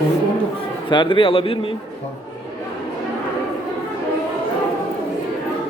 Covid-19. Ferdi Bey alabilir miyim?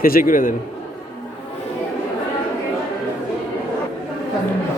Teşekkür ederim. Kendim da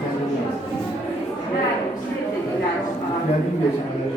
kendim yaptım. Kendim geçenleri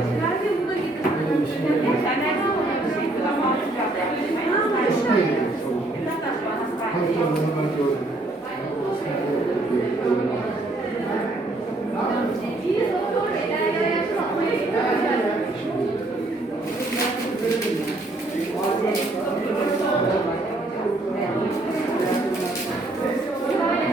okudum. Şeyler, kendim yaptım. Elhamıza kendim yaptım. Ya. Böyle bir şey yok. Hastalarını ben gördüm.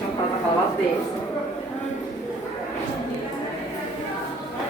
Çok fazla kalabalık değil.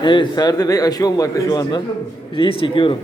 Evet Ferdi Bey aşı olmakta şu anda. Reis çekiyorum.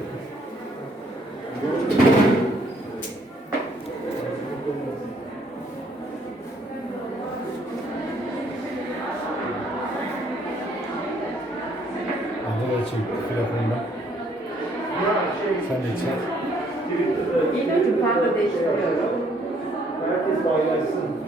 Aha da çekti telefonda. Sen de çek. İğne ucu değiştiriyorum.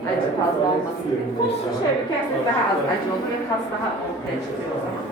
Acı fazla olmasın. Kuzu şöyle kesin daha az acı oluyor. Kas daha ortaya çıkıyor o zaman.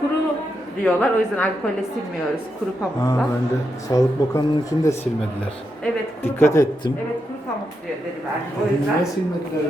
Kuru diyorlar. O yüzden alkolle silmiyoruz. Kuru Ha pamukla. ben de Sağlık Bakanlığı'nın de silmediler. Evet. Kuru Dikkat pamuk. ettim. Evet kuru pamuk diyor dediler. O yüzden. Niye silmediler?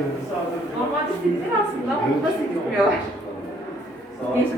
Normalde silinir aslında ama burada silmiyorlar.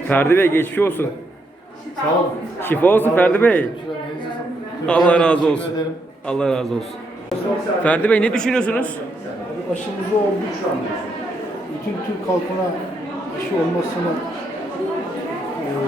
Ferdi Bey geçmiş olsun. Sağ ol. Şifa olsun Ferdi Bey. Allah razı olsun. Allah razı olsun. Ferdi Bey ne düşünüyorsunuz? Aşımızı olduk şu anda. Bütün Türk halkına aşı olmasını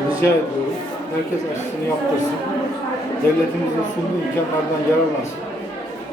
rica ediyorum. Herkes aşısını yaptırsın. Devletimizin sunduğu imkanlardan yararlansın.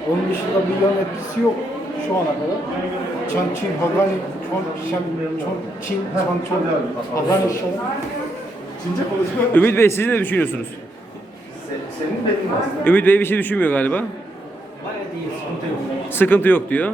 Onun dışında bir yan etkisi yok şu ana kadar. Çan Çin Hagani Çon Şen Çon Çin Çan Çon Hagani Şen Çince konuşuyor. Ümit Bey siz ne düşünüyorsunuz? Senin benim aslında. Ümit Bey bir şey düşünmüyor galiba. Sıkıntı yok diyor.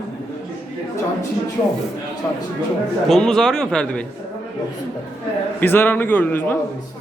Çan Çin Çon Çan Çin Çon Kolunuz ağrıyor mu Ferdi Bey? Bir zararını gördünüz mü?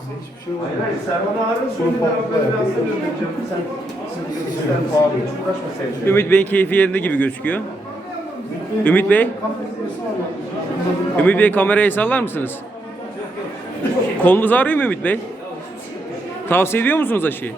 Size hiçbir şey olmadı. Hayır, sen bana. Sen pahalı hiç. Ümit Bey'in keyfi yerinde gibi gözüküyor. Ümit Bey? Ümit Bey kamerayı sallar mısınız? Kolunuz ağrıyor mu Ümit Bey? Tavsiye ediyor musunuz aşıyı?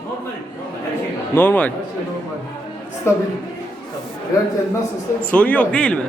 Normal. Stabil. Nasılsa Sorun yok değil mi?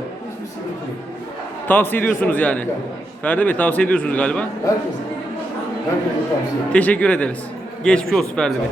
Tavsiye ediyorsunuz yani. Ferdi Bey tavsiye ediyorsunuz galiba. Herkes. Herkese tavsiye ederim. Teşekkür ederiz. Geçmiş olsun Ferdi Bey.